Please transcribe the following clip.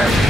Sure.